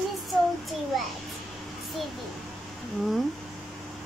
dinosaur T-Rex. CD. Mm.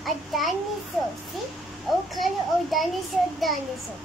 A dinosaur. See? All kind of dinosaur dinosaur.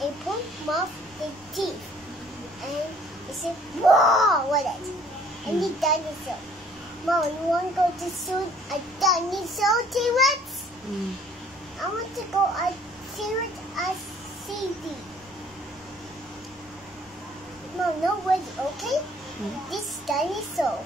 A put mouth, the teeth. And it's a whoa with it. And the dinosaur. Mom, you want to go to see a dinosaur T-Rex? Mm. I want to go a T-Rex a CD. Mom, no way, okay? This dinosaur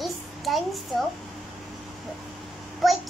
is dinosaur break.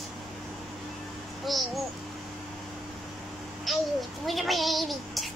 I use it with a baby.